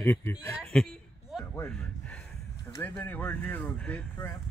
Okay. He asked me. Yeah, wait a minute. Have they been anywhere near those bait traps?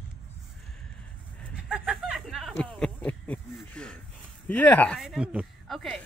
no. You sure? Yeah. I know. Okay.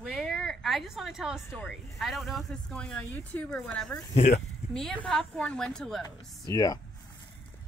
Where I just want to tell a story. I don't know if it's going on YouTube or whatever. Yeah. Me and Popcorn went to Lowe's. Yeah.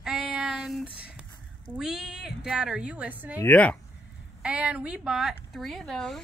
And we Dad, are you listening? Yeah. And we bought three of those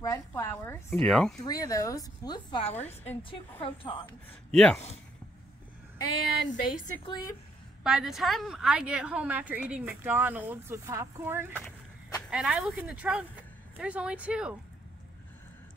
red flowers, Yeah. three of those blue flowers, and two crotons. Yeah. And basically, by the time I get home after eating McDonald's with popcorn, and I look in the trunk, there's only two.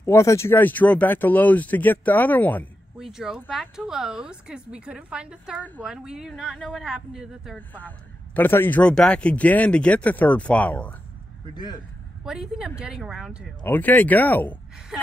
Well, I thought you guys drove back to Lowe's to get the other one. We drove back to Lowe's because we couldn't find the third one. We do not know what happened to the third flower. But I thought you drove back again to get the third flower. We did. What do you think I'm getting around to? Okay, go.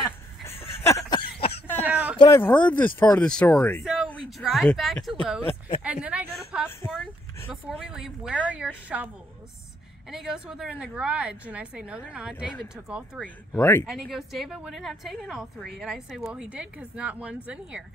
So, But I've heard this part of the story. so we drive back to Lowe's, and then I go to Popcorn before we leave. Where are your shovels? And he goes, Well, they're in the garage. And I say, No, they're not. David took all three. Right. And he goes, David wouldn't have taken all three. And I say, Well, he did because not one's in here.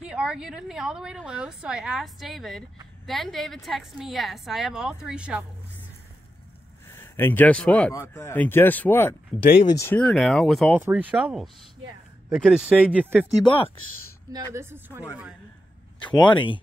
He argued with me all the way to Lowe's, so I asked David. Then David texts me, Yes, I have all three shovels. And guess That's what? And guess what? David's here now with all three shovels. Yeah. That could have saved you 50 bucks. No, this is 21. 20?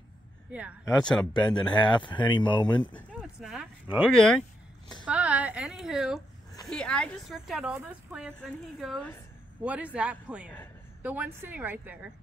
Yeah. That's gonna bend in half any moment. No, it's not. Okay. But anywho, he I just ripped out all those plants and he goes, What is that plant? The one sitting right there.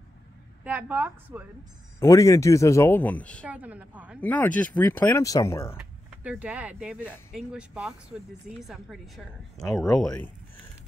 That boxwood. What are you gonna do with those old ones? Throw them in the pond. No, just replant them somewhere. They're dead. David uh, English boxwood disease, I'm pretty sure. Oh, really?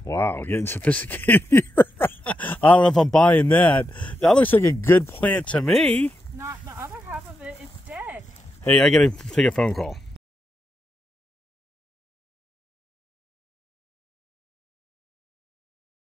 Wow, getting sophisticated here. I don't know if I'm buying that. That looks like a good plant to me. Not the other half of it, it's dead. Hey, I gotta take a phone call.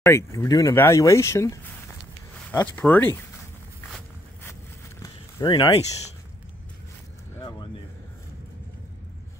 Right, we're doing evaluation. That's pretty. Very nice. Yeah, when the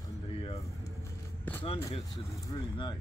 when the uh, sun hits it, it's really nice.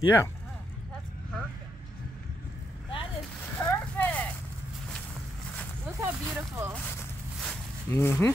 Yeah. That's perfect. That is perfect. Look how beautiful. Mm-hmm.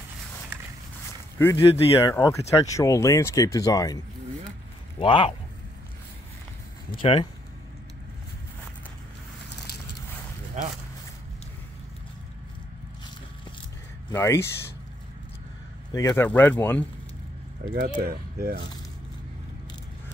Who did the uh, architectural landscape design? Julia? Wow. Okay. Yeah. Nice. They got that red one. I got Yeah. that. Yeah.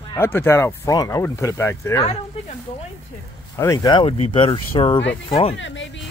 Wow. I'd put that out front. I wouldn't put it back there. I don't think I'm going to. I think that would be better served I up front. I'm maybe,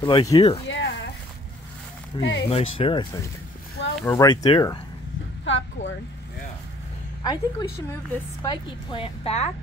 But like here. yeah. It'd Hey. nice there, I think. Well, Or right there. popcorn. Yeah. I think we should move this spiky plant back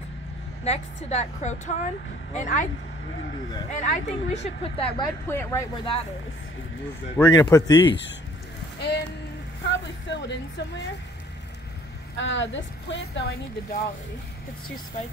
next to that croton, and I We can do that. and I think we should put that red plant right where that is, We can move that. Where are you gonna put these? and probably fill it in somewhere. Uh, this plant though, I need the dolly. It's too spiky.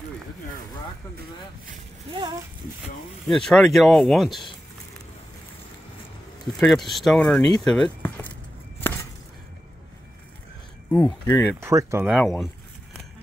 Julia, isn't there a rock under that? Yeah. Stone? Yeah, try to get all at once. Just pick up the stone underneath of it. Ooh, you're gonna get pricked on that one.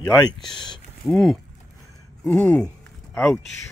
Yikes. Ooh. Ooh. Ouch.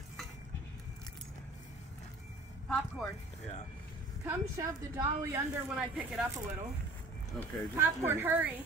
Popcorn. Yeah. Come shove the dolly under when I pick it up a little. Okay. just Popcorn, minute. hurry.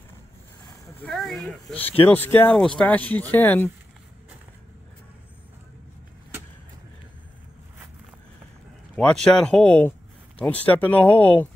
Just hurry. Skittle scattle as fast as you can. Watch that hole. Don't step in the hole.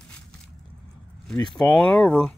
You'll be falling over. Okay.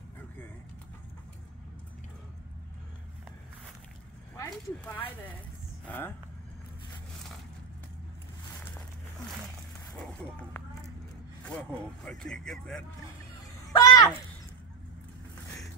Why did you buy this? Huh? Whoa. Whoa, I can't get that. Ah!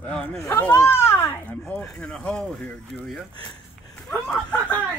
Well, I'm in a Come hole. on! I'm hole, in a hole here, Julia. Come on!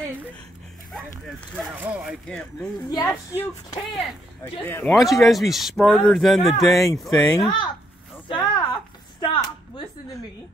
It's in a hole. I can't move. Yes, you can. I Just can't. Why don't you guys be smarter No, than the dang thing? Stop! Stop! Stop! Listen to me.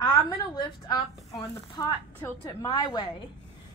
I'm gonna lift up on the pot, tilt it my way,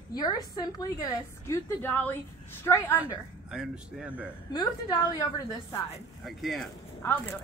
You're simply gonna scoot the dolly straight under. I understand that. Move the dolly over to this side. I can't. I'll do it.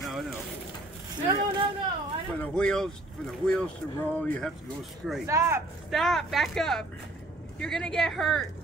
No, no. No, no, no, no. I For the wheels, for the wheels to roll, you have to go straight. Stop, stop, back up. You're gonna get hurt.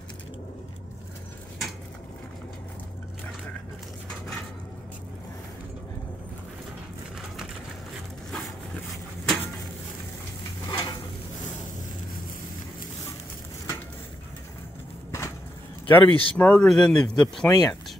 Got to be smarter than the, the plant,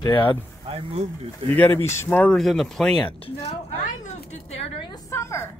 Dad. I moved it there. You got to be smarter than the plant. No, I moved it there during the summer.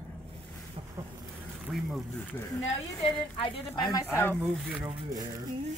We moved it there. No, you didn't. I did it by I, myself. I moved it over there. Mhm.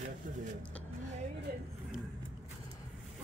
Yes, it is. No, you didn't.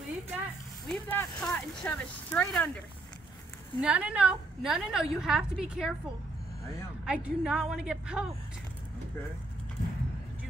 Leave that, leave that pot and shove it straight under. No, no, no, no, no, no. You have to be careful. I am. I do not want to get poked. Okay.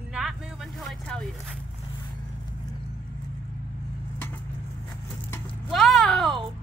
Do not move until I tell you. Whoa!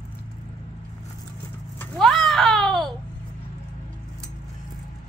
Whoa!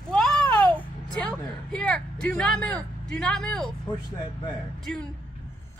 Whoa! It's Tilt on there. here. Do not move. there. Do not move. Push that back. Do.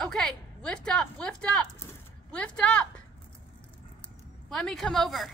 Okay, lift up. Lift up. Lift up. Let me come over.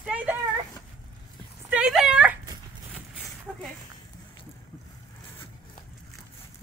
Stay there. Stay there. Okay.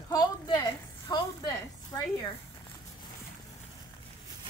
Hold this. Hold this right here.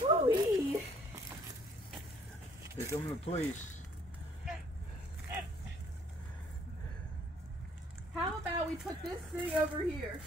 Woo-wee. Here come the police. How about we put this thing over here?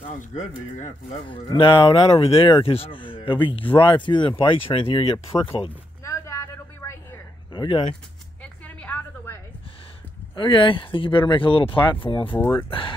Sounds good, but you're gonna have to level it up. No, not over there, because Not over there. if we drive through the bikes or anything, you're going to get prickled. No, Dad, it'll be right here. Okay. It's gonna be out of the way. Okay. I think you better make a little platform for it. Going to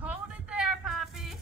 hold it there, Poppy.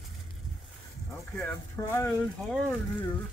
Okay, I'm trying hard here.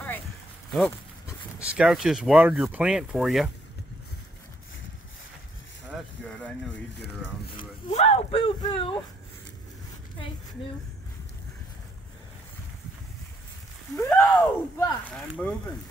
All right. Oh, Scout just watered your plant for you. That's good. I knew he'd get around to it. Whoa, boo boo. Hey, move. Move! I'm moving.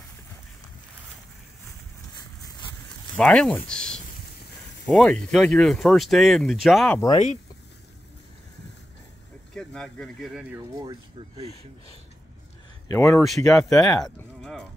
Violence. Boy, you feel like you're the first day in the job, right? That kid's not gonna get any awards for patience. I wonder where she got that. I don't know.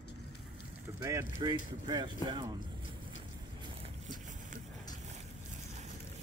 The bad traits were passed down.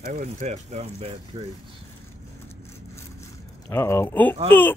I wouldn't pass down bad traits. Uh oh. Oh, oh.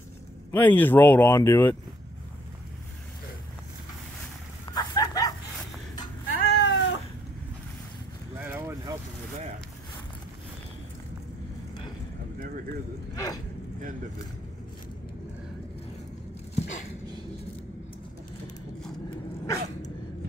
Well, you just rolled onto it. Oh! Glad I wasn't helping with that. I would never hear the end of it.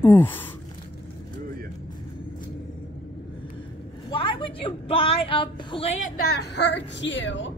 Oof. Do? Why would you buy a plant that hurts you?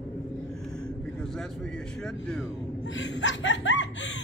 Because that's what you should do.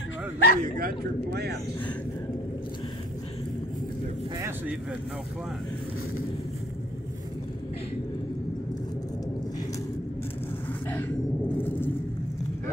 You know you got your plants. If they're passive, it's no fun.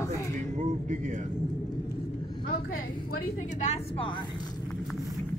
That would be moved again. okay, what do you think of that spot?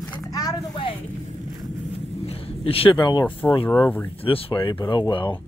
It's out of the way. It should have been a little further over this way, but oh well.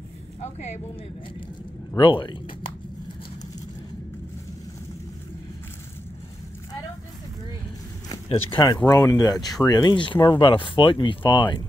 Okay, we'll move it. Really? I don't disagree. It's kind of growing into that tree. I think you just come over about a foot and be fine.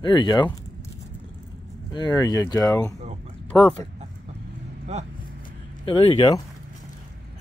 There you go. There you go. Oh, Perfect. Yeah, there you go.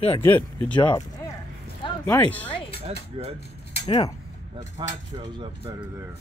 Yeah, good. Good job. There. That looks Nice. great. that's good. Yeah. That pot shows up better there.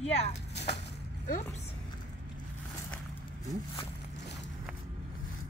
Yeah. Oops. Hmm?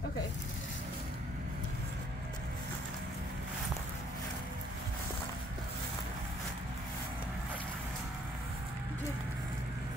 Okay.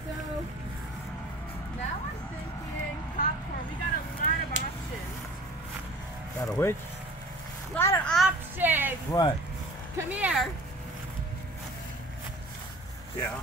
So now I'm thinking popcorn. We got a lot of options. Got a which? A lot of options. What? Come here. Yeah.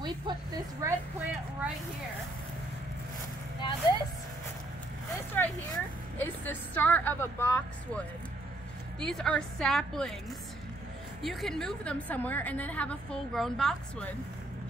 we put this red plant right here. Now this, this right here is the start of a boxwood. These are saplings. You can move them somewhere and then have a full grown boxwood.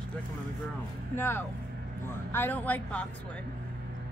Stick them in the ground. No, Why? I don't like boxwood.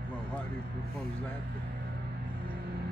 Well, why do you propose that?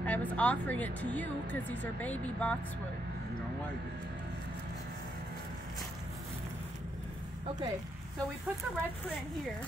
I was offering it to you because these are baby boxwood. You don't like it. Okay, so we put the red plant here.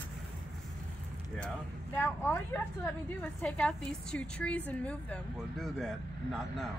Yeah. Now all you have to let me do is take out these two trees and move them. We'll do that. Not now.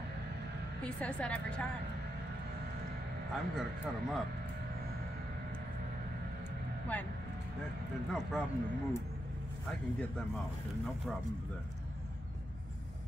He says that every time. I'm going to cut them up. When? There, there's no problem to move. I can get them out. There's no problem with that.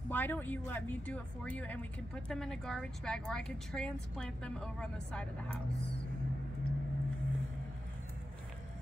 Why don't you let me do it for you and we can put them in a garbage bag or I can transplant them over on the side of the house?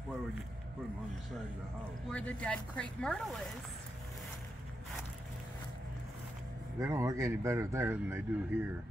Where would you put them on the side of the house? Where the dead crepe myrtle is. They don't look any better there than they do here.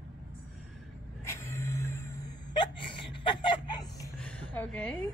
Okay.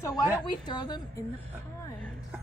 So why Yeah. don't we throw them in the pond?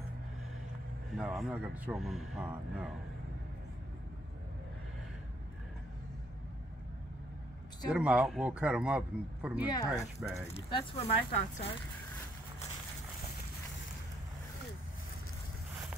No, I'm not going to throw them in the pond. No. Get them out. We'll cut them up and put them Yeah. in a trash bag. That's what my thoughts are.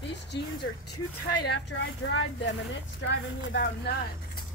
These jeans are too tight after I dried them and it's driving me about nuts.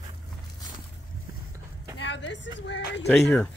Now this is where you Stay here.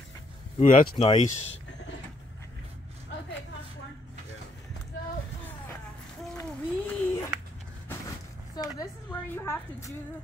Ooh, that's nice. Okay, popcorn. So, uh, oh, wee. So this is where you have to do the.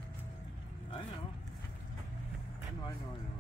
I know. I know, I know, I know.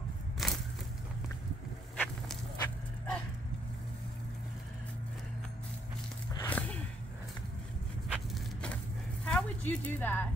How would you do that?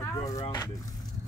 I How- go around it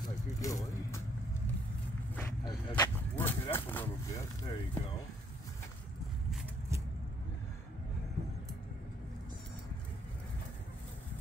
like you do it. I, I work it up a little bit. There you go.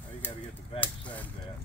Now you got to get the back side of that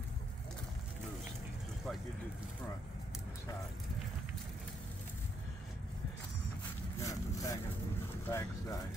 loose, just like you did the front and the side. You're gonna have to tack it from the back side.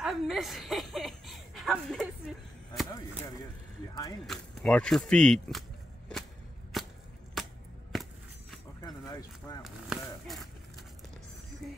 I'm missing. I'm missing. I know you got to get behind it. Watch your feet. What kind of nice plant was that? Okay.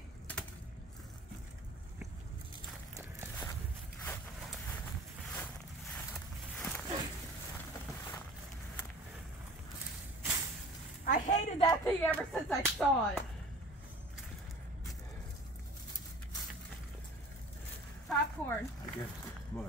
I hated that thing ever since I saw it. Popcorn. I guess what?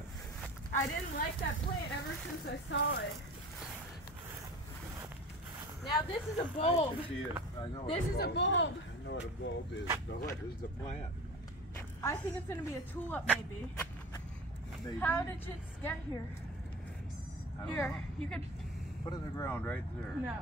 I didn't like that plant ever since I saw it. Now this is a bulb. I see it. I know what This is a bulb bulb. I know what a bulb is. But what is the plant? I think it's gonna be a tulip maybe. Maybe. How did it get here? I don't Here, know. you could Put it in the ground right there. No.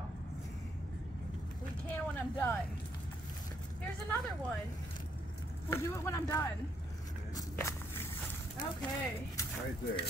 We can when I'm done. Here's another one. We'll do it when I'm done. Okay. Right there.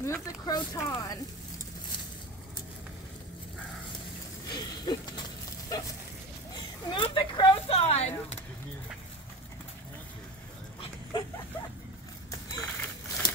Move the croton. Move the croton.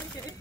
Okay.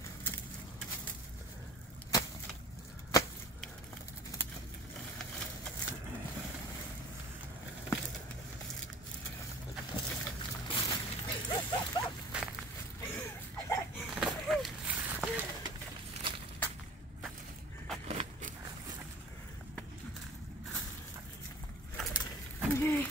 Okay.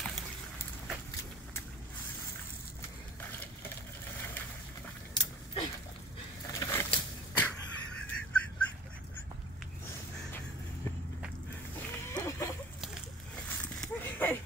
Okay.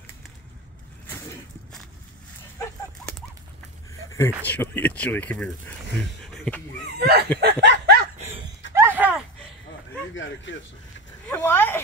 Julie, Julie, come here. Oh, and you got to kiss him. What?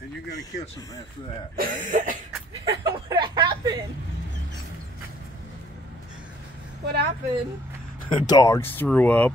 And you're gonna kiss him after that, right? what happened? What happened? The dogs threw up.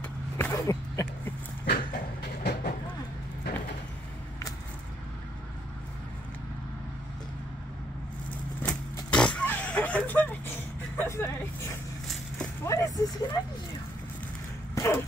Sorry. What is this connected to?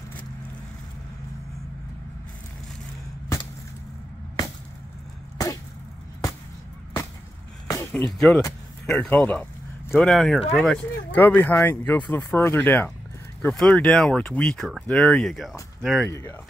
You go to here. Hold up. Go down here. Why go back. doesn't it work? Go behind. Go for the further down. Go further down where it's weaker. There you go. There you go.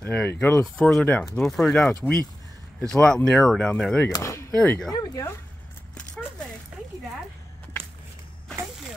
There you go. To the further down. A little further down. It's weak. It's a lot narrower down there. There you go. There you go. There we go. Perfect. Thank you, Dad. Thank you.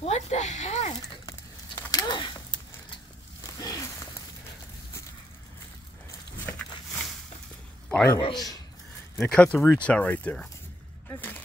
What the heck? Violence. And cut the roots out right there. Okay.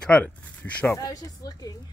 Cut it. You shovel. I was just looking.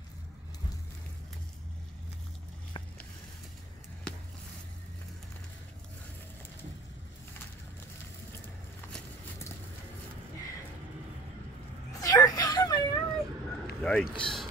You're got my eye. Yikes.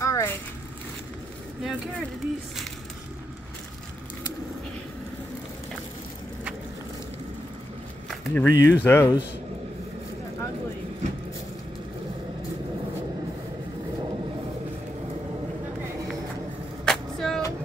All right. Now get rid of these. You can reuse those. They're ugly. Okay. So.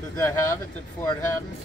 Did they have it before it happened?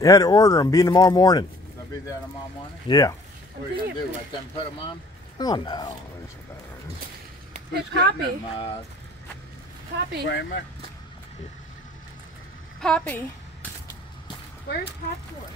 You had to order them. Be in tomorrow morning. They'll be there tomorrow morning? Yeah. What are you gonna do, let them put them on? Oh no. Hey, Who's getting Poppy. them, uh, Poppy. Kramer? Poppy. Where's popcorn?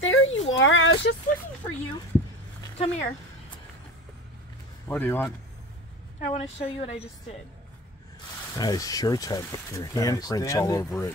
There you are. I was just looking for you. Come here. What do you want? I want to show you what I just did. Nice shirts had your Can handprints all it? over it.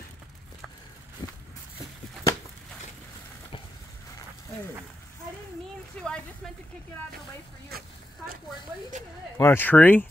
I didn't mean to. I just meant to kick it out of the way for you. Popcorn, what do you think of this? Want a tree?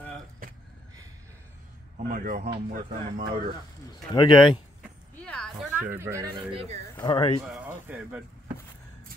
Uh, I'm gonna go home, work on the motor. Okay. Yeah, they're not going to get any bigger. All right. Well, okay, but,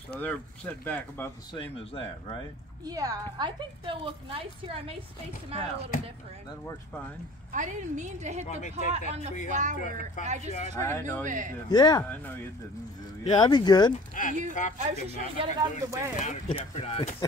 so they're set back about the same as that, right? Yeah, I think they'll look nice here. I may space them out Yeah. a little different. That works fine. I didn't mean to hit Want the me to take pot on the tree out and throw it in flower. the I just yard? tried I to know move you it. didn't. Yeah. I know you didn't, do? Yeah, I'd be good. Ah, You- I was just trying to get it out of the gonna do anything way. now to jeopardize.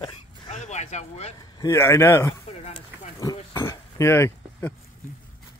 Otherwise, I would Yeah, I know. put it on his front doorstep. Yeah.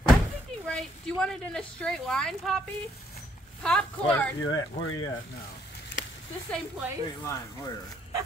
I'm thinking right. Do you want it in a straight line, Poppy? Popcorn. Where Popcorn. you at, where you at now? The same place. Straight line, where?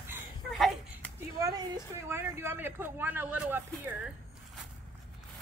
right. Do you want it in a straight line or do you want me to put one a little up here?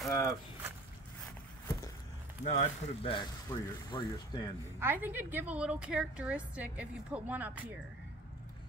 Uh, no, I'd put it back where you're, where you're standing. I think it'd give a little characteristic if you put one up here.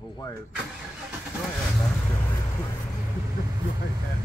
Well, why is Go ahead, I'll show you. Go ahead.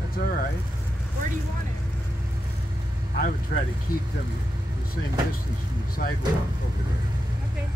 That's all right. Where do you want it? I would try to keep them the same distance from the sidewalk over there. Okay.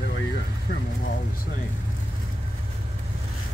That way you're gonna trim them all the same.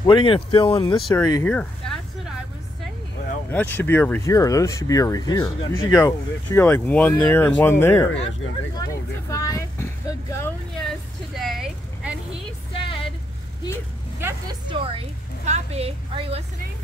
What are you going to fill in this area here? That's what I was saying. Well, That should be over here. Those should be over here. You should go. whole different- Should go like one there and This one there. area- is gonna take a whole wanted to buy begonias today, and he said he get this story. Poppy, are you listening?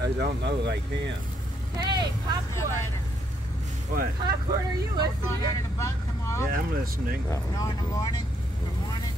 I don't know I can. Hey, popcorn. What? Popcorn, are you listening? out in the bank tomorrow? Yeah, I'm listening. No, in the morning? Good morning?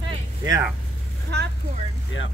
Hey, Yeah, popcorn. yeah.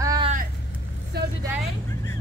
Uh, so today,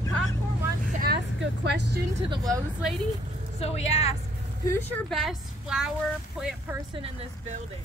Popcorn wants to ask a question to the Lowe's lady. So we asked, who's your best flower plant person in this building?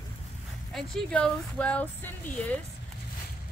And she goes, well, Cindy is.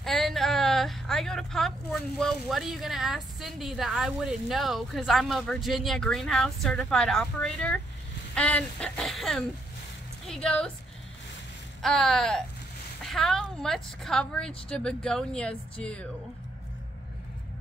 And uh, I go to popcorn. Well, what are you gonna ask Cindy that I wouldn't know? Cause I'm a Virginia greenhouse certified operator. And he goes, uh, how much coverage do begonias do?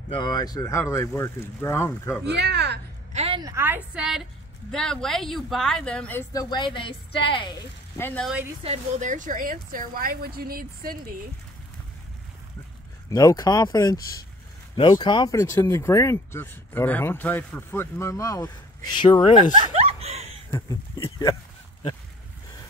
No, I said, how do they work as ground cover? Yeah, and I said the way you buy them is the way they stay. And the lady said, "Well, there's your answer. Why would you need Cindy?" No confidence. No confidence in the grand. Just an Daughter, huh? appetite for foot in my mouth. Sure is. yeah.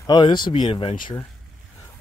Oh, this would be an adventure.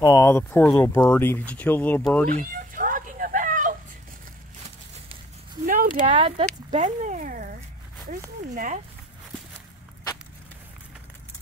Oh, the poor little birdie. Did you kill the little birdie? What are birdie? you talking about? No, Dad, that's been there. There's no nest.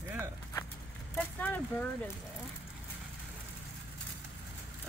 Yeah. That's not a bird, is it?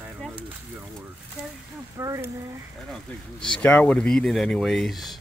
I don't know if this is gonna work. There's no bird in there. I don't think this is Scout would have eaten it anyways.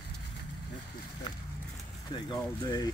This could take, take all day.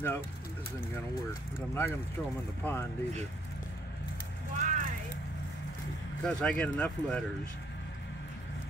No, this isn't gonna work. But I'm not gonna throw them in the pond either. Why? Because I get enough letters.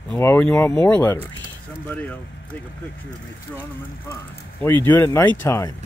Well, why wouldn't you want more letters? Somebody will take a picture of me throwing them in the pond. Well, you do it at nighttime.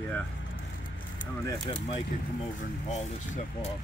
Yeah. I'm gonna have to have Micah come over and haul this stuff off.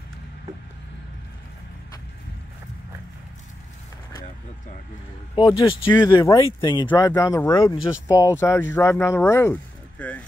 Yeah, that's not work. Well, just do the right thing. You drive down the road and it just falls out as you're driving down the road. Okay.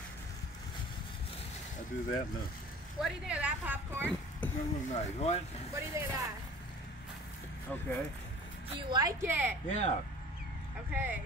I'll do that in a What do you think of that popcorn? middle night. What? What do you think of that? Okay. Do you like it? Yeah. Okay.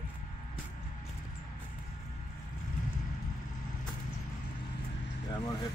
Yeah, I'm gonna have.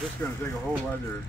This is gonna take a whole other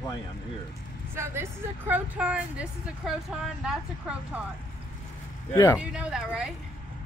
plan here. So this is a croton, this is a croton, that's a croton. Yeah. You know that, right?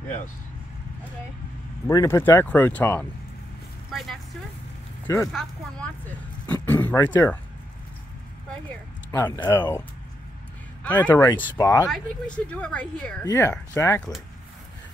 Yes. Okay. We're gonna put that croton. Right next to it? Good. Popcorn wants it. right there. Right here. Oh no. I At the right spot. I think we should do it right here. Yeah, exactly.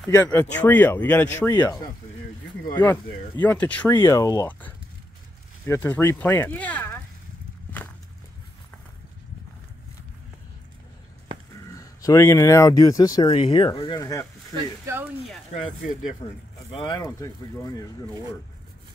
You got a trio. You got a trio. You can go You want there. you want the trio look. You got the three plants. Yeah. So what are you gonna now do with this area here? We're gonna have to treat it. Begonias. It's gonna have to be a different. But I don't think begonia is gonna work.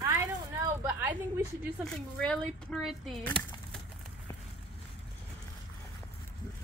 I don't know, but I think we should do something really pretty.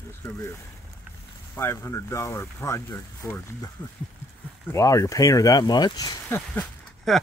It's gonna be a five hundred dollar project for it. Wow, you're paying her that much?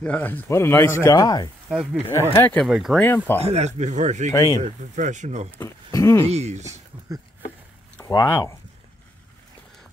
yeah, What a nice that- guy. that's A before. heck of a grandpa. That's before she Paying. gets her professional ease. Wow.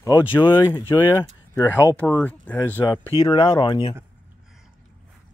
Oh, Julia, Julia, your helper has uh, petered out on you.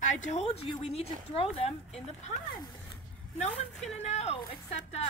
I told you we need to throw them in the pond. No one's gonna know except us.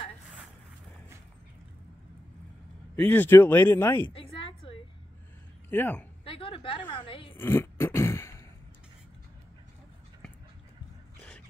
You just do it late at night. Exactly. Yeah. They go to bed around eight.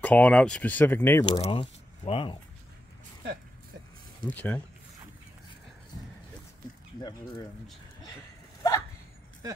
Calling out specific neighbor, huh? Wow. Okay. Never ends.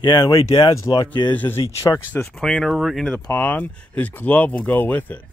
Yeah, the way Dad's luck is, as he chucks this plant over into the pond, his glove will go with it.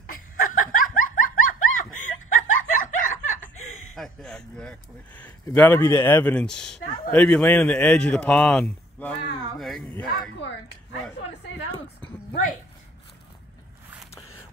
yeah, exactly. That'll be the evidence. That'll be laying on the edge of the pond. Wow. thing. tag. Popcorn. I just want to say that looks great.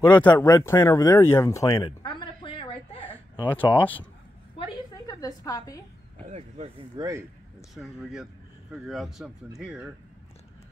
What about that red plant over there you haven't planted? I'm gonna plant it right there. Oh, that's awesome. What do you think of this, Poppy? I think it's looking great. As soon as we get figure out something here,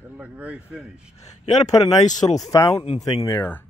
it'll look very finished. You gotta put a nice little fountain thing there.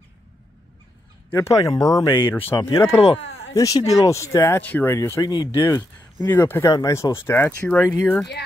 You gotta put like a mermaid or something. you gotta put a little. Yeah, a There should be a little statue. statue right here. So what you need to do is we need to go pick out a nice little statue right here. Yeah.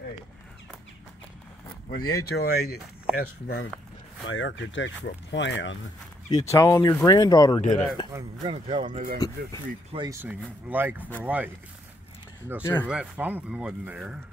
Hey, when the HOA asked for my, my architectural plan, You tell them your granddaughter did what, it. I, I'm going to tell them that I'm just replacing like for like. And they'll say, Yeah. well, that fountain wasn't there.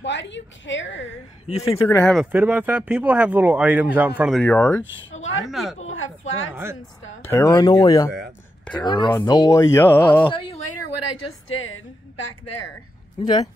Why do you care? You Like, think they're gonna have a fit about that? People have little items out in front of their yards. a lot I'm of not- people have that's flags not- I- and stuff. I'm not Paranoia. against that. Do you wanna see- I'll show you later what I just did back there Okay.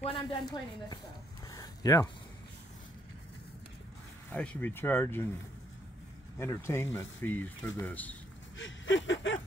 when I'm done pointing this stuff. Yeah. I should be charging entertainment fees for this.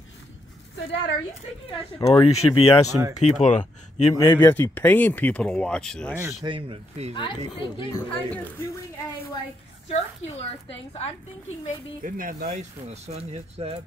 So, Dad, are you thinking I should? Or you should be asking My- people to. You my- maybe have to be paying people to watch My this. entertainment fees are I'm equal thinking the kind labor. of doing a like circular thing. So I'm thinking maybe. Isn't that nice when the sun hits that?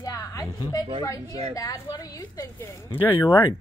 Yeah, I Mm-hmm. think maybe right Brightens here, Dad. What are you thinking? Yeah, you're right.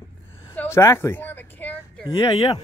So it's Exactly. more of a character. Yeah, yeah.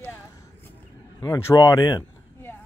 Yeah. I'm gonna draw it in Yeah.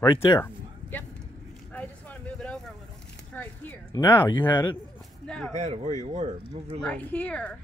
right there. Yep. I just want to move it over a little. Right here. No, you had it. No. You had it where you were. Move it Right here.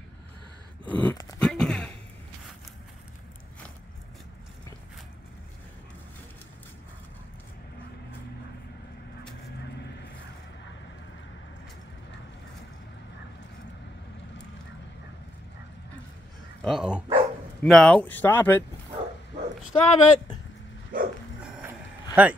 right here. Uh oh. No, stop it. Stop it. Hey,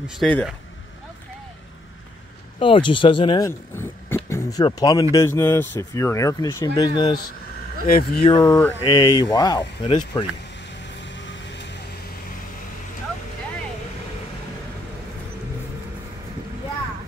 you stay there. Okay. Oh, it just doesn't end. if you're a plumbing business, if you're an air conditioning Wow. business, if you're a wow, that is pretty. Okay. Yeah.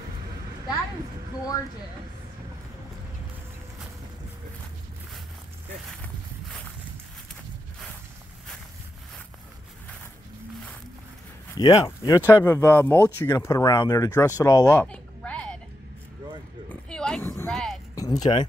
That is gorgeous. Yeah. You know what type of uh, mulch you're gonna put around there to dress it all up? I think red. Going to. He likes red. Okay.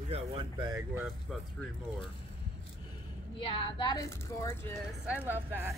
We got one bag. We have about three more. Yeah, that is gorgeous. I love that.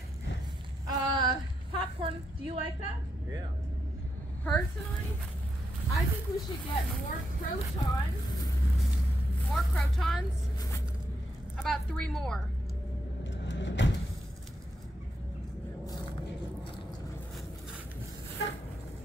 Uh, popcorn, do you like that? Yeah. Personally, I think we should get more crotons. More crotons. About three more.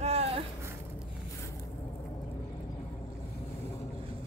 Uh,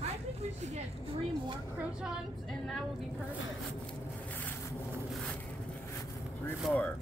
I think we should get three more crotons, and that will be perfect. Three more.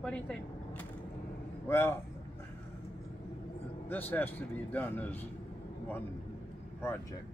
What do you think? Well, this has to be done as one project.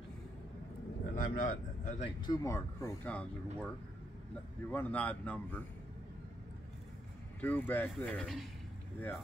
And I'm not, I think two more crotons would work. You want an odd number. Two back there. Yeah.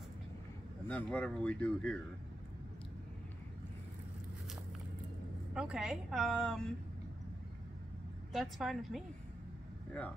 And then whatever we do here. Okay, um, that's fine with me. Yeah.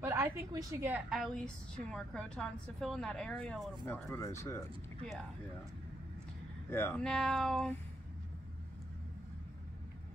But I think we should get at least two more crotons to fill in that area a little more. That's what I said. Yeah. Yeah. Yeah. Now,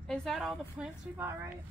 is that all the plants we bought, right?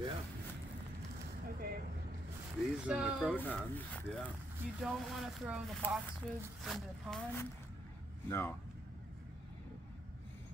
Yeah. Okay. These and the crotons. Yeah. You don't want to throw the boxwoods into the pond. No.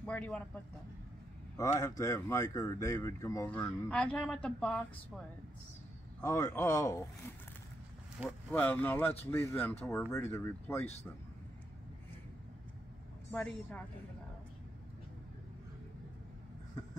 Where do you want to put them? Well, I have to have Mike or David come over and I'm talking about the boxwoods. Oh, oh. Well- no, let's leave them till we're ready to replace them. What are you talking about?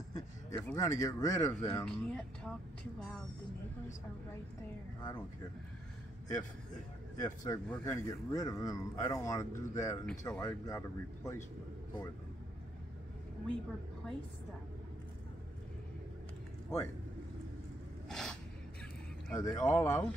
if we're going to get rid of them... You can't talk too loud. The neighbors are right there. I don't care. If if they're- we're going to get rid of them, I don't want to do that until I've got a replacement for them. We replace them. Wait. Are they all out?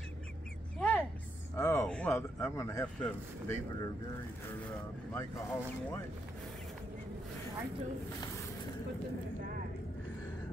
Yes. Oh, well, I'm going to have to have David or Gary or uh, Mike haul them away. I. Just put them in a bag.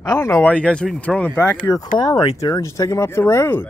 I don't know why you guys wouldn't throw them in the back of your car right there and just take them up the road.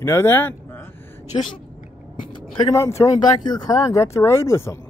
You know that? Huh? Just pick them up and throw them back of your car and go up the road with them.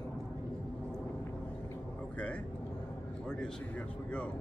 Okay. Where do you suggest we go?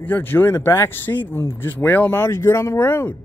You go Julie in the back seat and just whale them out as you go down the road.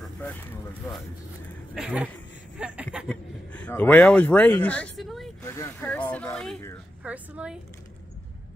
Professional advice. The way I was raised. Personally, They're going to be hauled out Personally- of here. personally,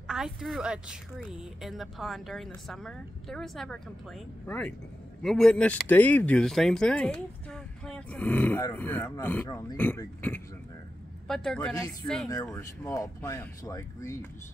I threw a tree in the pond during the summer. There was never a complaint. Right. We witnessed Dave do the same thing. Dave threw plants in, I don't care. I'm not throwing these big things in there. but they're What gonna he threw in there were small plants like these.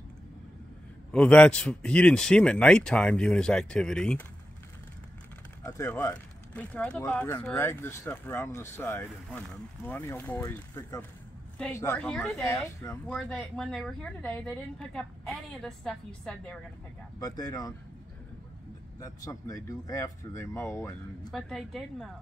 Well, that's he didn't see him at nighttime doing his activity. I tell you what, We throw the we're, we're gonna drag this stuff around on the side, and when the millennial boys pick up They were here today. Were they when they were here today? They didn't pick up any of the stuff you said they were going to pick up. But they don't. That's something they do after they mow, and But they did mow.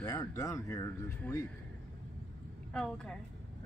they aren't done here this week. Oh, okay.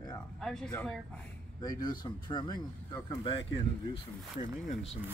Yeah. I was just Yeah. clarifying. They do some trimming. They'll come back in and do some trimming and some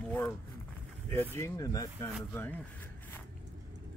more edging and that kind of thing.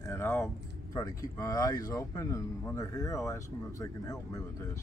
And I'll try to keep my eyes open, and when they're here, I'll ask them if they can help me with this.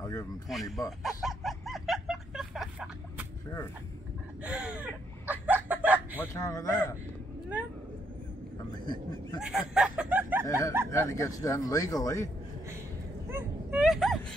I'll give them 20 bucks. Sure. What's wrong with that? No. I mean, and then it gets done legally.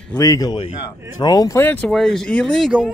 Legally. Now- Throwing plants away is illegal.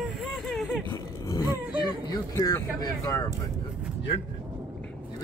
You, you care for the environment. You're, you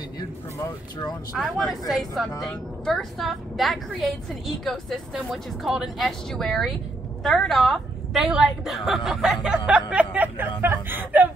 mean, you'd promote your own stuff. I want like to say something. Pond. First off, that creates an ecosystem, which is called an estuary. Third off, they like the,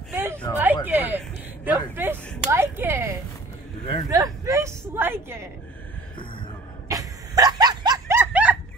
fish like what, it. The what, fish like it. The fish like it.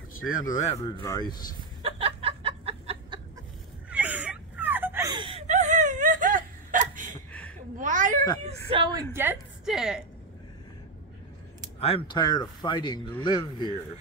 It's the end of that advice. Why are you so against it? I'm tired of fighting to live here.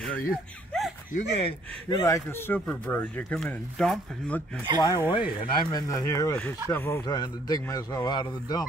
You know, you you get you're like a super bird. You come in and dump and let them fly away, and I'm in the, here with a shovel trying to dig myself out of the dump.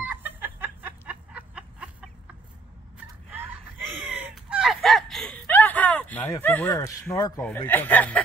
Now I have to wear a snorkel because I'm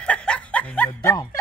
in the dump.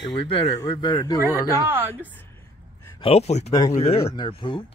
Hey, we better we better do Where what are we're the gonna dogs? Hopefully back over here there. eating their poop.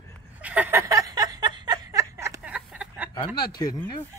I'm not kidding you.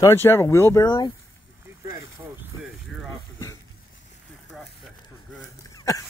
Don't you have a wheelbarrow? If you try to post this, you're off of the, you crossed that for good.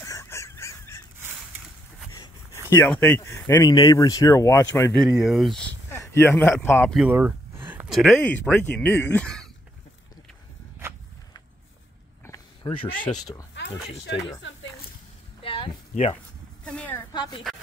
Yeah, like any neighbors here watch my videos. Yeah, I'm that popular. Today's breaking news. Where's your Hey, sister? I There she is. Take her. something, Dad. Hmm. Yeah. Come here, Poppy. Poppy.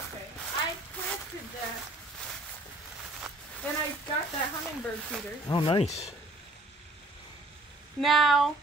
Okay, I planted that. And I got that hummingbird feeder. Oh, nice. Now,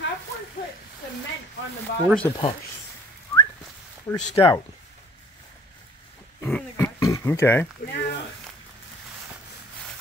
Popcorn put cement on the bottom. Where's the of pump? this. Where's Scout? It's in the. Okay. Now,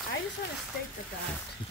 I just want to state the fact.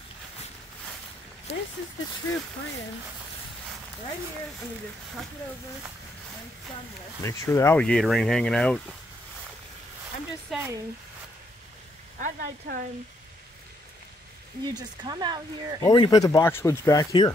This is the true plan. Right here, and you just tuck it over and sunless. Make sure the alligator ain't hanging out. I'm just saying, at nighttime, you just come out here Or we can put the boxwoods back here.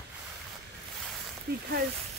because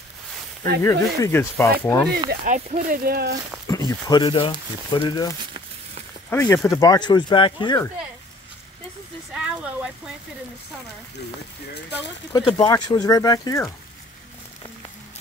Right I here. This would be a good I spot for them. it, I put it, uh, You put it uh You put it uh I think you put the boxwoods back look here. at this. This is this aloe I planted in the summer. So look at Put the boxwoods right back here.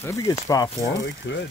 That'd be a good spot for Yeah, them. we could.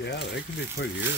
Yeah, they could be put here.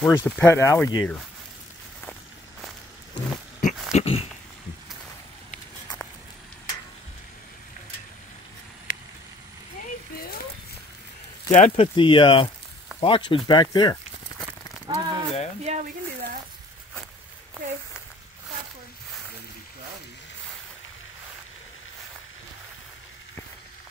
Where's the pet alligator? Hey, Bill. Yeah, I'd put the uh, boxwoods back there. Uh. Yeah, we can do that. Okay. Popcorn.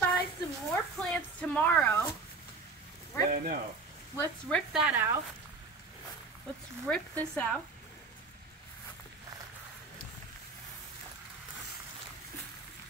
Buy some more plants tomorrow. Rip, Yeah, I know. let's rip that out. Let's rip this out.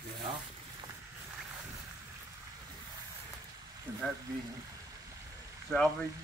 Yeah. Can that be salvaged?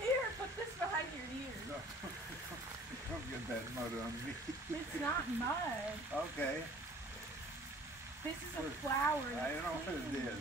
Here, put this behind your ears. No. Don't get that mud on me. It's not mud. Okay, This is a flower. I don't know what it is.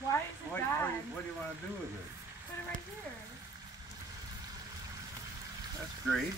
Why is it What, what, bad? what do you want to do with it? Put it right here. That's great.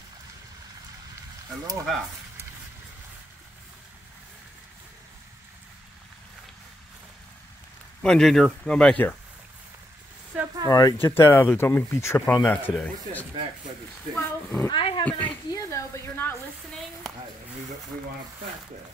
Aloha. Come on, Ginger. Come back here. So, All right, get that out of there. Don't make me trip on that today. Put that back by the well, I have an idea though, but you're not listening. I, we, we want to plant that.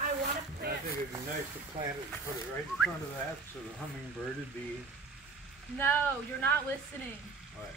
I want to plant. I think it'd be nice to plant it and put it right in front of that so the hummingbird would be. No, you're not listening. What?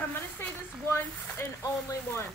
I'm gonna say this once and only once.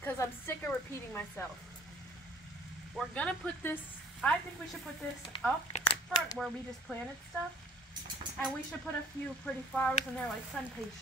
Because I'm sick of repeating myself. We're gonna put this, I think we should put this up front where we just planted stuff. And we should put a few pretty flowers in there like SunPatiens.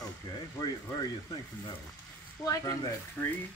Okay, where, you, where are you thinking those? Well, I From can, that tree?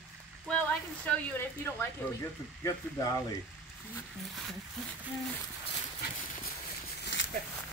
well, I can show you, and if you don't like it, we get the, get the dolly.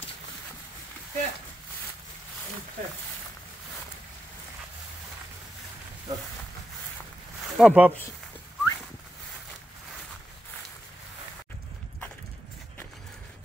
Come on, pups.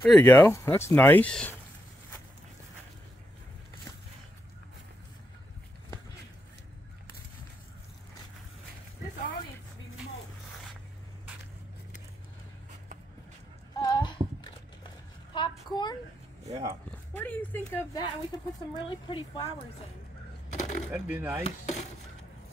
There you go. That's nice. This all needs to be mulched. Uh, popcorn? Yeah, What do you think of that? And we could put some really pretty flowers in. that'd be nice.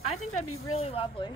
I think that'd be really lovely.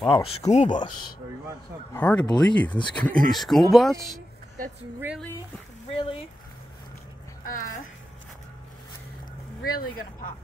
Wow, school bus. So you want something? Hard to believe. This community school bus? That's really, really, uh, really gonna pop.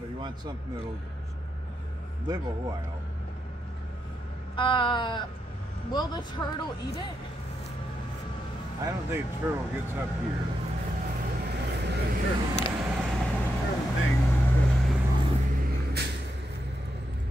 But you want something that'll live a while. Uh, will the turtle eat it? I don't think a turtle gets up here. A turtle, turtle thing.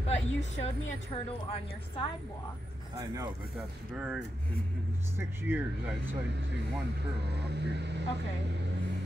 But you showed me a turtle on your sidewalk. I know, but that's very. In, in six years, I've seen one turtle up here. Okay,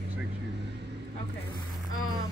Six years. okay. Um,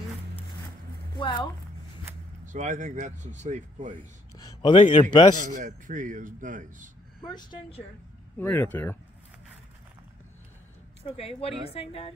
well, So I think that's a safe place. Well, I think your their front best of that tree is nice. where's Ginger? right up there. Okay, what are you saying, Dad?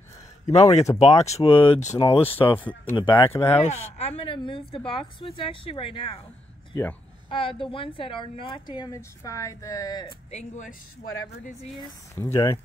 You might want to get the boxwoods and all this stuff in the back of the house. Yeah, I'm gonna move the boxwoods actually right now. Yeah. Uh, the ones that are not damaged by the English whatever disease. Okay.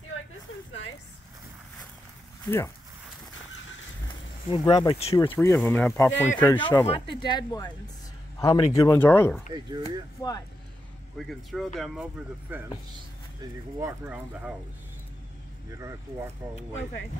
See, like this one's nice. Yeah. We'll grab like two or three of them and have popcorn They- carry I don't shovel. want the dead ones. How many good ones are there? Hey, Julia, What? We can throw them over the fence and you can walk around the house. You don't have to walk all the way. Okay.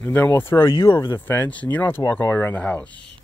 And then we'll throw you over the fence and you don't have to walk all the way around the house.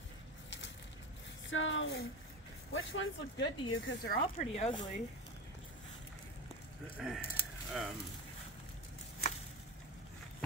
So, which ones look good to you? Because they're all pretty ugly. Um,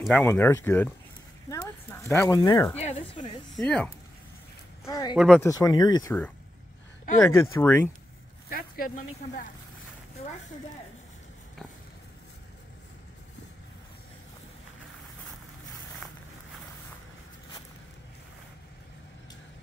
That one there's good. No, it's not. That one there. Yeah, this one is. Yeah. All right. What about this one here you threw? Oh, a good three. That's good. Let me come back. The rest are dead.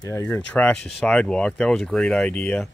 Yeah, you're gonna trash the sidewalk. That was a great idea.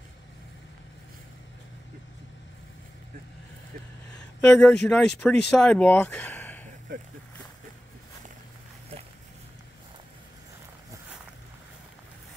There goes your nice, pretty sidewalk.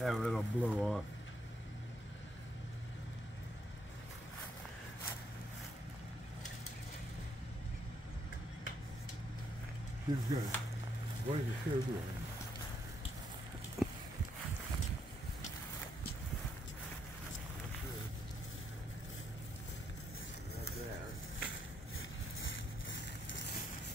Yeah, it'll blow off. You're good. What are you still doing?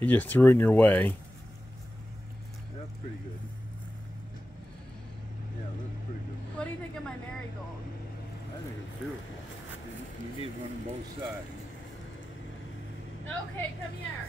He just threw it in your way. That's pretty good. Yeah, that's pretty good. What do you think of my marigold? I think it's beautiful. You, you need one on both sides. Okay, come here.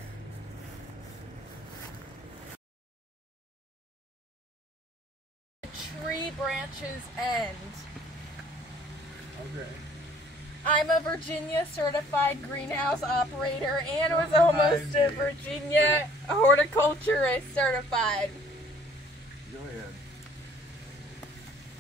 branches end. Okay. I'm a Virginia certified greenhouse operator and was almost a Virginia horticulturist certified. Go ahead.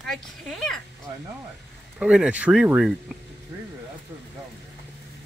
I can't. Oh, I know it. Probably in a tree root. Tree root, that's what I'm telling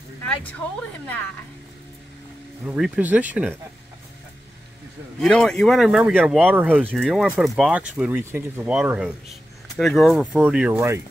you. I told him that. We'll reposition it. You know what? You want to remember, you got a water hose here. You don't want to put a boxwood where you can't get the water hose. You got to go over further to your right.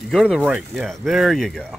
You go to the right. Yeah, there you go.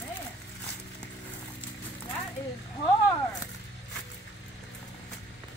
Man, that is hard.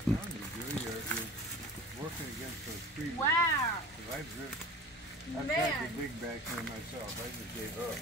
I'm telling you, Julie, you're, you're working against those tree roots. Wow. 'Cause I've driven, I tried Man. to dig back there myself. I just gave up.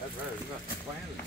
That's right. There's nothing planted here.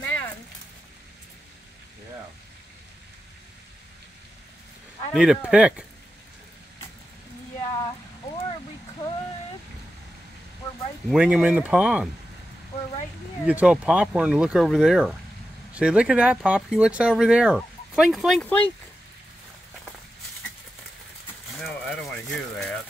Man. Yeah. I don't Need a pick. Yeah. Or we could. We're right Wing him in the pond. We're right here. You can tell Popcorn to look over there. Say, look at that, Poppy. What's over there? Flink, flink, flink. No, I don't want to hear that.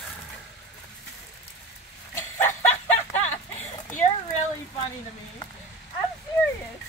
You're really funny to me. I'm serious.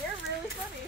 You're really funny.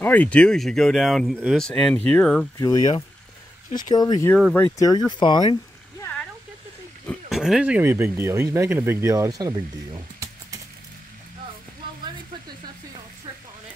All you do is you go down this end here, Julia. Just go over here, right there. You're fine. Yeah, I don't get the big deal. It isn't gonna be a big deal. He's making a big deal. out of it. It's not a big deal. oh, well, let me put this up so you don't trip on it.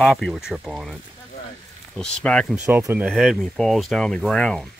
Poppy will trip on it. Right. He'll smack himself in the head when he falls down the ground.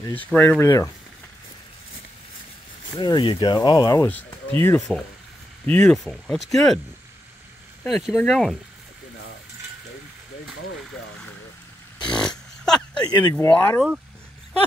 He's right over there. There you go. Oh, that was beautiful. Beautiful. That's good. Yeah, keep on going. In the water?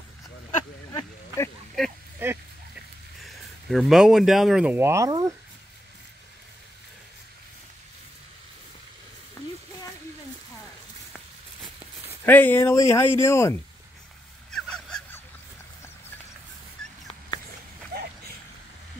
They're mowing down there in the water? You can't even tell. Hey, Annalie, how you doing?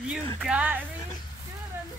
You got me good.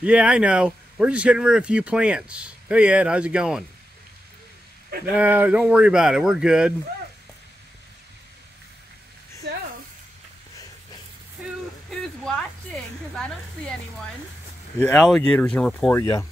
Yeah, I know. We're just getting rid of a few plants. Hey, Ed, how's it going? No, don't worry about it. We're good. So, who who's watching? Because I don't see anyone. The alligators can report you.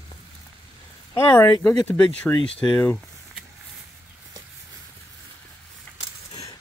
All right, go get the big trees too.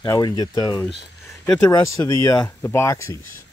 I wouldn't get those. Get the rest of the uh, the boxies.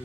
I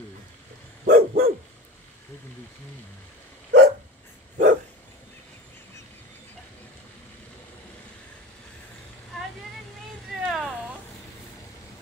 didn't mean to.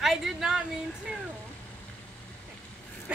I did not mean to.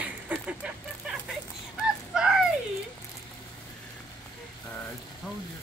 I'm sorry. Uh, I told you.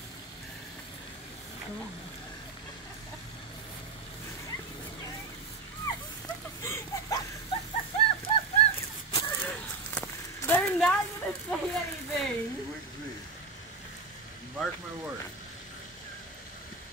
They're not gonna say anything. You wait and see. You mark my words.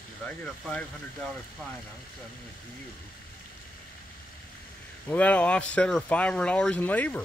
If I get a five hundred dollar fine, I'm sending it to you. Well, that'll offset our five hundred dollars in labor.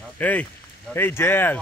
Well, Hey, Hey, Dad.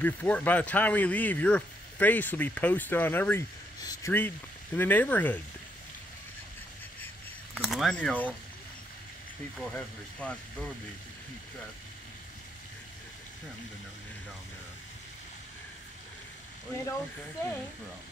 before by the time we leave, your face will be posted on every street in the neighborhood. The millennial people have responsibility to keep that trimmed and everything down there. Where do you Middle think that came sink. from?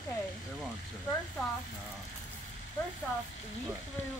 Okay, They won't say. first off, No. first off, we What? threw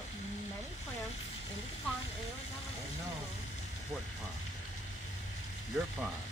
many plants into the pond and it was never an I know. What pond? Your pond.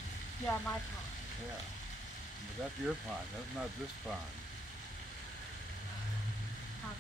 Yeah, my pond. Yeah. But that's your pond. That's not this pond. Pond.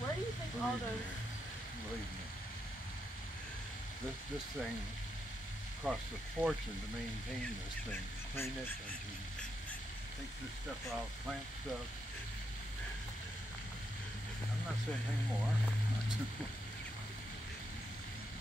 Where do you think all those me. Believe me. This this thing costs a fortune to maintain this thing, clean it, and to take this stuff out, plant stuff. I'm not saying anything more.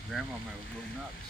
Grandma might go nuts.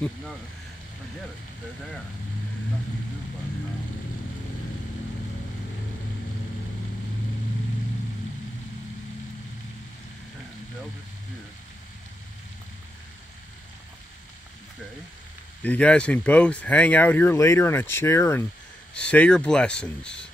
no, forget it. They're there. Nothing to do about it now. And they'll dispute. Okay. You guys can both hang out here later in a chair and say your blessings.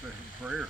Say prayers.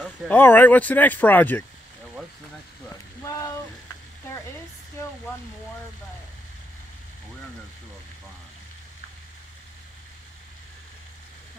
okay. All right, what's the next project? Yeah, what's the next project? Well, there is still one more, but we aren't going to fill up the pond.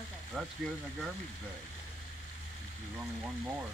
okay. Let's get it in the garbage bag. There's only one more.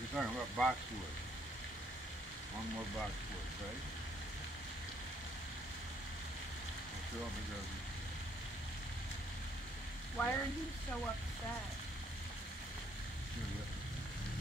You're talking about boxwood. One more boxwood, right? We'll fill up garbage. Why are you so upset?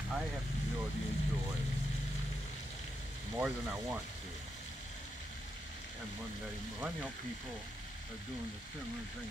I have to deal with the HOA more than I want to. And when the millennial people are doing the similar thing,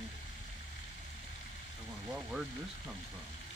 I wonder, well, where'd this come from?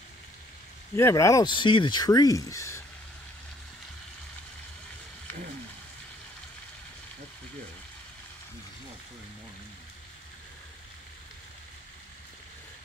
Yeah, but I don't see the trees. Let's forget it. There's no putting more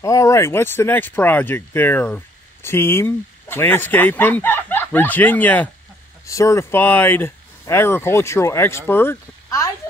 in. All right, what's the next project there? Team, landscaping, Virginia certified agricultural expert,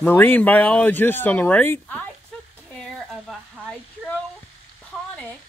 marine wanted you to biologist on the right. I took care of a hydroponics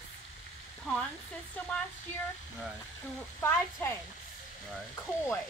pond system last year. Right, Five tanks, right. koi,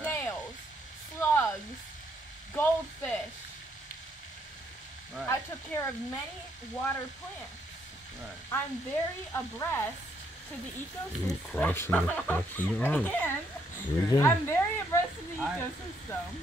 snails, slugs, goldfish. I took care of many water plants. right. I'm very abreast to the ecosystem. Crossing the, crossing the arm. and There you go. I'm very abreast to the I- ecosystem.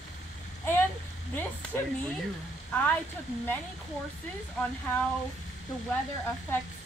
And this to me. I took many courses on how the weather affects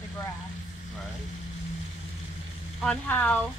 the grass, Right. On how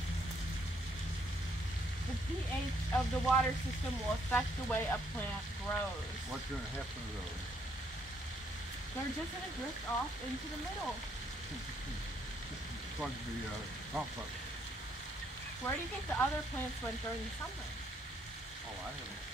the pH of the water system will affect the way a plant grows. What's going to happen to those? They're just gonna drift off into the middle. Plug the uh, pump up. Where do you think the other plants went during the summer? Oh, I don't know.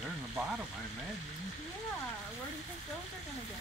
They're in the bottom, I imagine. Yeah, where do you think those are gonna go?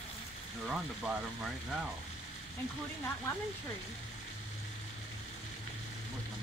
They're on the bottom right now. Including that lemon tree. What the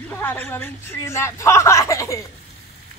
min- You had a lemon tree in that pot.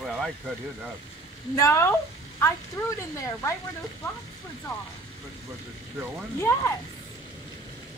Well, I cut it up, No, I threw it in there, right where those boxwoods are. but was it showing? Yes.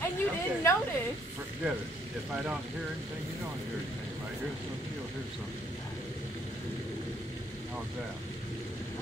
And you Okay. didn't notice. Forget it. If I don't hear anything, you don't hear anything. If I hear something, you'll hear something. How's that?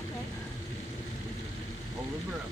Okay. We just hold the breath.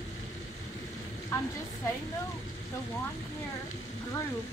I'm just saying though, the lawn care group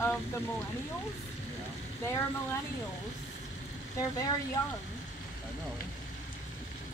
of the millennials, Yeah, they are millennials. They're very young. I know.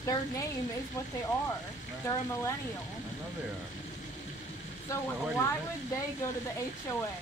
Their name is what they are. They're a millennial. I know they are. So Well, why would they go to the HOA?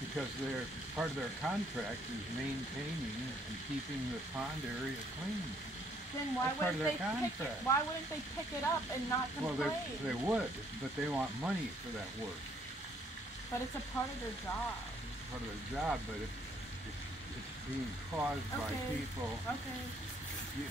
Because they're, part of their contract is maintaining and keeping the pond area clean. Then why That's wouldn't they their pick it? contract. Why wouldn't they pick it up and not Well, complain? they, they would, but they want money for that work. But it's a part of their job. It's part of their job, but if, if it's being caused by people, Okay. you,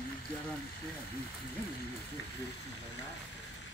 you've got to understand these community associations are not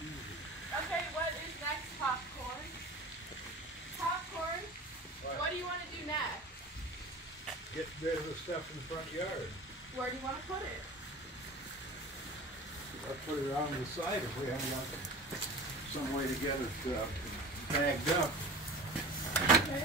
easy. Okay, what is next, popcorn? Popcorn, what do you want to do next? Get rid of the stuff in the front yard. Where do you want to put it? I'll put it on the side if we haven't got some way to get it uh, bagged up. Okay.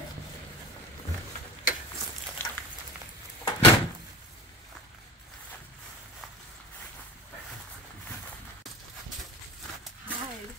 Hide.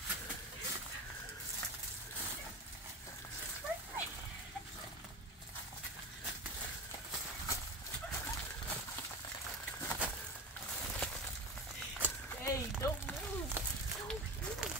Hey, don't move. Don't move.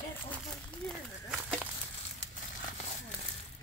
Get over here.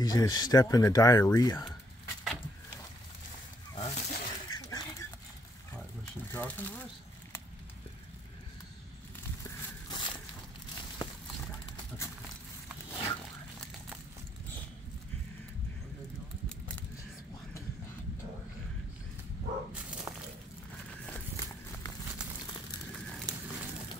He's gonna step in the diarrhea. What, was she talking to us?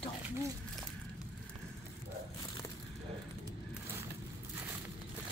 Don't move.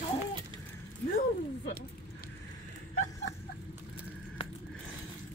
Don't move. Get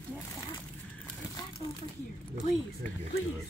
back. Get back over here. Please. Please.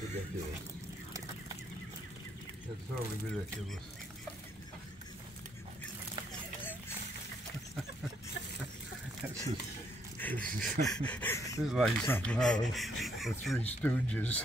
Ridiculous. It's totally ridiculous. this, is, this, is, this is like something out of the Three Stooges.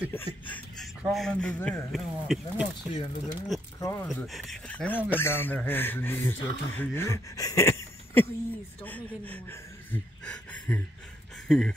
Crawl into there. They won't, they won't see under there. Crawl into They won't get down their hands and knees looking for you. Please don't make any more.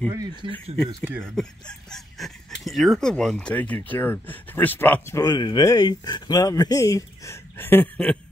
What are you teaching this kid? You're the one taking care of responsibility today, not me.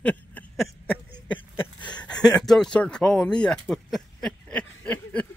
Don't start calling me out.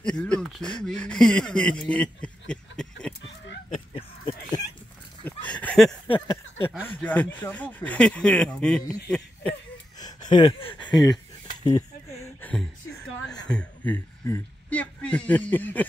You don't see me. You don't know me. I'm John Shovelfish. You know me. Okay. She's gone now. Yippee!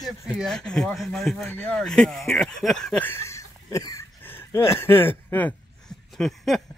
Yippee! I can walk in my front yard now.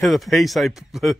the pace I, the,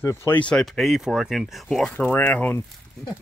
the place I pay for, I can walk around. I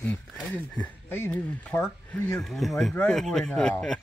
can, I can even park vehicles in my driveway now.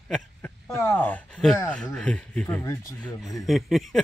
Wow, man, this is a privilege to live here.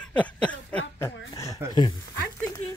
I'm thinking,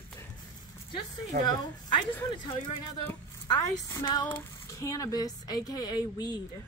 just so you know, I just want to tell you right now though, I smell cannabis, aka weed.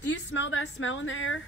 Do you smell that smell in the air?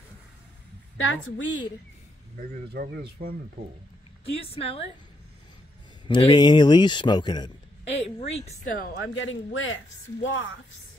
That's weed. Maybe it's over the swimming pool. Do you smell it? Maybe Annie Lee's smoking it. It reeks though. I'm getting whiffs, wafts.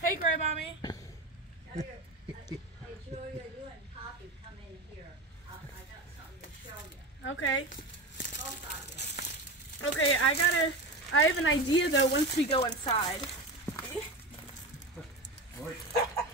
Hey, Gray Mommy. Hey, Julia, you and Poppy come in here. I, I got something to show you. Okay. Both of you. Okay, I gotta. I have an idea though. Once we go inside.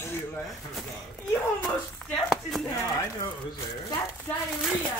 What are you laughing about? You almost stepped in there. Yeah, I know it was there. That's diarrhea.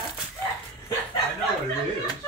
I know what it is.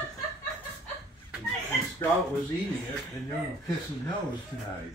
And Scout was eating it, and you're gonna kiss his nose tonight.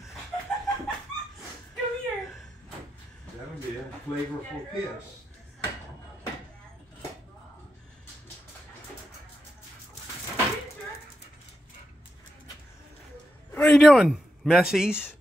Come here. That'll be a flavorful kiss. What are you doing, messies?